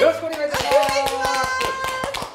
よろしくお願いいたします。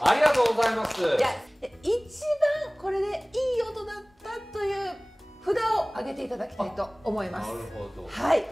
ありがとうございます。いや一番これでいい音だったという札を上げていただきたいと思います。なるほど。はい。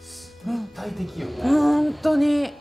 立体的よね、本当に。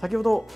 先ほど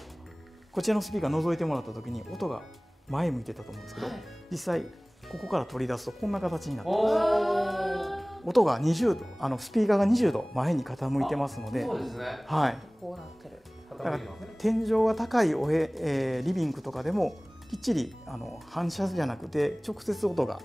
こちらのスピーカー覗いてもらった時に音が前向いてたと思うんですけど、実際ここから取り出すとこんな形になっておお音が20度あのスピーカーが20度前に傾いてますのでそうですね。はい、こうなってる。傾いてますね天井が高いおへ、えーリビングとかでもきっちりあの反射じゃなくて直接音が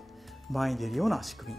前に出るような仕組み。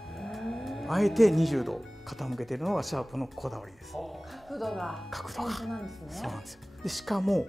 あえて20度傾けているのがシャープのこだわりです。角度が角度が。なんですね。そうなんですよ。でしかも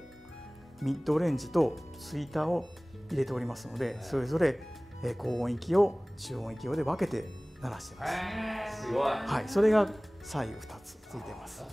ミッドレンジとツイーターを入れておりますのでそれぞれえー高音域を中音域をで分けて鳴らしています。すごいはい、それが左右2つついてます。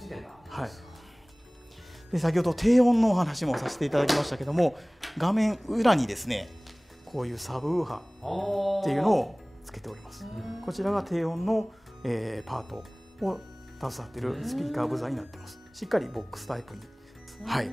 はい。で先ほど低音のお話もさせていただきましたけども画面裏にですねこういうサブウーハーっていうのをつけております。こちらが低音の、えーパートを携わっているスピーカーブザになってます。しっかりボックスタイプに。はい。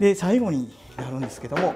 で最後になるんですけども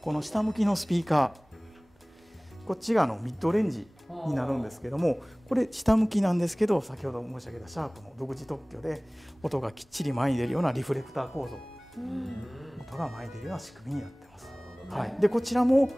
この下向きのスピーカーこっちがあのミッドレンジになるんですけどもこれ下向きなんですけど先ほど申し上げたシャープの独自特許で音がきっちり前に出るようなリフレクター構造。音が前に出るような仕組みになってます。はい、でこちらも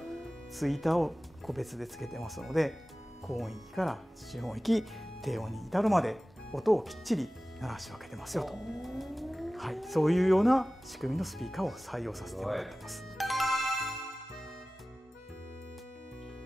ツイーターを個別でつけてますので高音域から中音域低音に至るまで音をきっちり鳴らし分けてますよと、はい、そういうような仕組みのスピーカーを採用させてもらってます。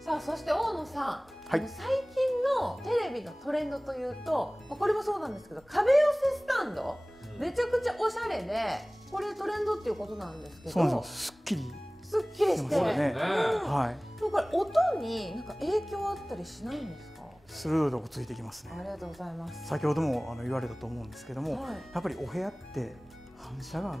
さあそして大野さん、はい。最近のテレビのトレンドというとまあこれもそうなんですけど壁寄せスタンドめちゃくちゃおしゃれでこれトレンドっていうことなんですけどそうなんです。っきり。すっきりして。そうですね。ね。はい。でもこれ音になんか影響あったりしないんですか？鋭いとこついてきますね。ありがとうございます。先ほどもあの言われたと思うんですけども、はい。やっぱりお部屋って反射がある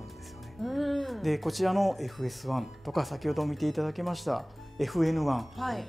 んですよね、うん。でこちらの FS1 とか先ほど見ていただきました FN1 はい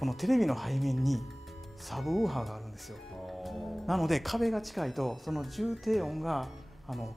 このテレビの背面にサブウーハーがあるんですよ。なので壁が近いとその重低音があの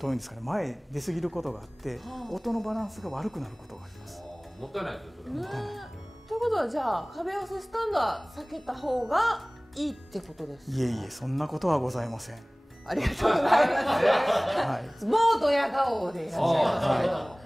どういうんですかね前に出過ぎることがあって、はあ。音のバランスが悪くなることがあります。もったいないですよそれねもったい。ないということはじゃあ壁寄せスタンドは避けた方がいいってことですか？いえいえそんなことはございません、ありがとうございまはい。す。もうドヤ顔でいらっしゃいますけれども、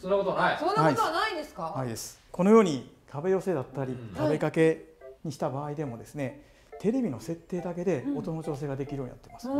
そんなことない。そんなことはないですか？はいです。このように壁寄せだったりうん。壁掛けにした場合でもですねテレビの設定だけで音の調整ができるようになってます、へ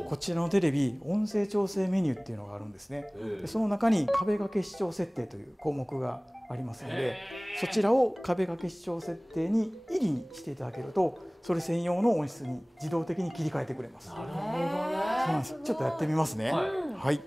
え。こちらのテレビ音声調整メニューっていうのがあるんですね。その中に壁掛け視聴設定という項目がありますのでそちらを壁掛け視聴設定に入りにしていただけるとそれ専用の音質に自動的に切り替えてくれます。なるほどそうなんねです。ちょっとやってみますね。はい。はい。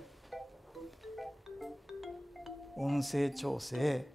音声調整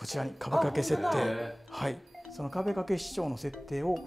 こちらに壁掛け設定。はい。その壁掛け視聴の設定を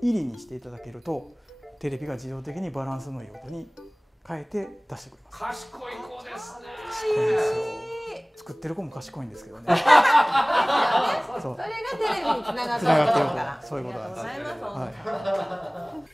入りにしていただけるとテレビが自動的にバランスのいい音に変えて出してくれます。賢い子ですね。賢いですよ。作ってる子も賢いんですけどね。そう。それがテレビにつながってるるから。とそういうことなんですありがとうございます。はい、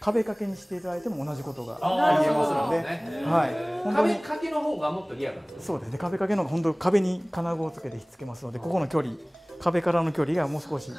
壁掛けにしていただいても同じことが言えますので、ねはい、壁掛けの方がもっとリアルなんですよそうですね。壁掛けの方が本当壁に金具をつけてひっつけますのでここの距離壁からの距離がもう少し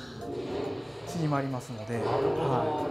縮まりますので、は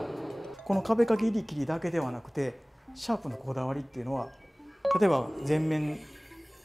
い、この壁掛け入り切りだけではなくてシャープのこだわりっていうのは例えば前面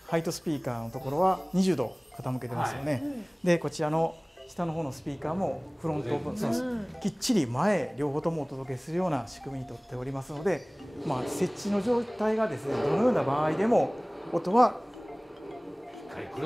ハイトスピーカーのところは20度傾けてますよね、でこちらの下の方のスピーカーもフロント分そうですきっちり前両方ともお届けするような仕組みにとっておりますので、まあ、設置の状態がですねどのような場合でも音は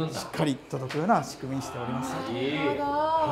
しっかり届くような仕組みにしております。いい。なるほどは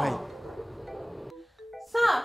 さあ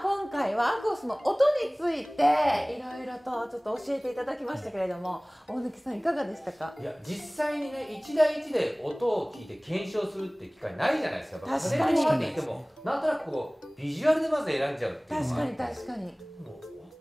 今回はアコースの音についていろいろとちょっと教えていただきましたけれども大貫さんいかがでしたか？いや実際にね一台一台音を聞いて検証するって機会ないじゃないですか。確かに。テレビとかでいてもなんとなくこうビジュアルでまず選んじゃうっていうの確かにが確かに、もう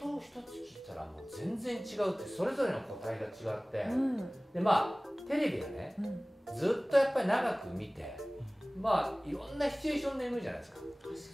音を一つ聞いたらもう全然違うってそれぞれの答えが違って、うん。でまあテレビはねうん。ずっとやっぱり長く見てまあいろんなシチュエーションで眠るじゃないですか。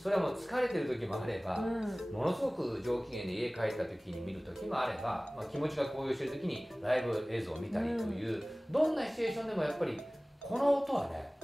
それはもう疲れてる時もあれば、うん。ものすごく上機嫌で家帰った時に見る時もあれば、まあ、気持ちが高揚してる時にライブ映像を見たりという、どんなシチュエーションでもやっぱりこの音はね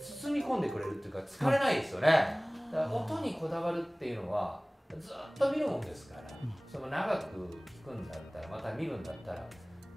包み込んでくれるっていうか疲れないですよね、だから音にこだわるっていうのはずっと見るもんですから、その長く聞くんだったらまた見るんだったら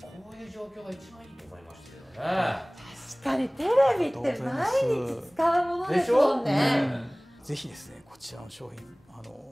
こういう状況が一番いいと思いましたけどね。確かにテレビって毎日使うものですもんね。ぜひですねこちらの商品あの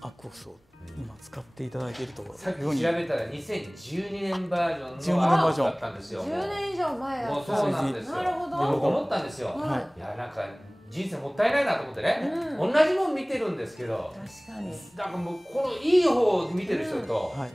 アクオスを今使っていただいているとさっき調べたら2012年バージョン12の年バージョンだったんですよ。10年以上前だった。そうなんですよ。なるほどで僕思ったんですよ。はいいやなんか人生もったいないなと思ってね、うん同じもん見てるんですけど、確かに。なんかもうこのいい方を見てる人とはい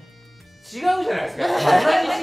違うじゃないですか。同じ時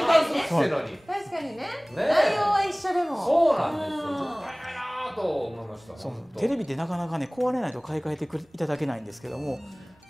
間過ごしのに。ね確かにね。え内容は一緒でも。そうなんですよ。なと思いました。テレビってなかなかね壊れないと買い替えていただけないんですけども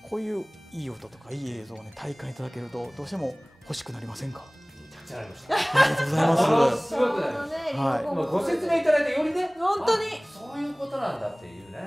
こういういい音とかいい映像をね体感いただけるとどうしても欲しくなりませんかめちゃくちゃなりました。ありがとうございますすごくねはいた。もうご説明いただいてよりね、本当にあそういうことなんだっていうね。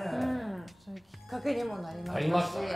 かけにもなりましたし。ましたね。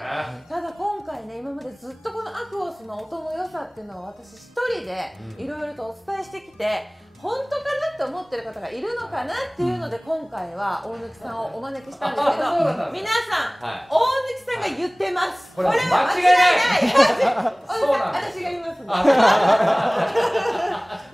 ただ今回ね今までずっとこのアクオスの音の良さっていうのは私一人でうん。いろいろとお伝えしてきて、本当かなって思ってる方がいるのかなっていうので今回は大貫さんをお招きしたんですけど 皆さんはい。大貫さんが言ってます。これはは間違いない。そうなんです。私が言いますんであ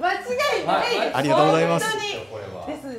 間違いないです。ありがとうございます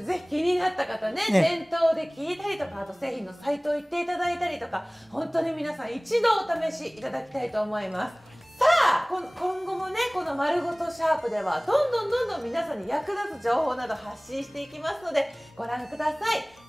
ぜひ気になった方ねね。店頭で聞いたりとかあと製品のサイトを行っていただいたりとか本当に皆さん一度お試しいただきたいと思います。さあ今後もねこの「まるごとシャープ」ではどんどんどんどん皆さんに役立つ情報など発信していきますのでご覧ください。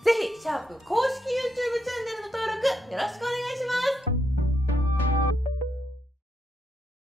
ぜひシャープ公式 YouTube チャンネルの登録よろしくお願いします